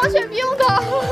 狂犬病的。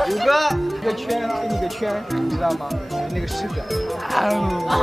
五个一个圈，给你个圈，你知道吗？那个狮子。啊！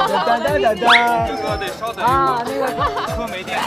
哒哒哒哒。这个得稍等啊，那个车没电。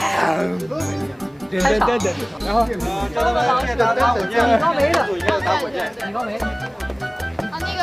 对对对对，然后叫他们给他打火箭，你刚没的，主要打火箭。你刚没。啊，那个。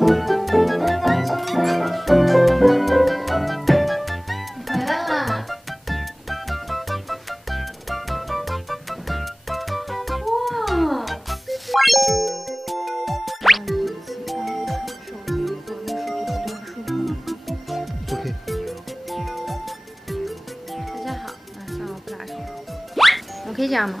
我可以这样吗？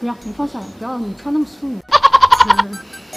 不要，你放下来，不要你穿那么素。嗯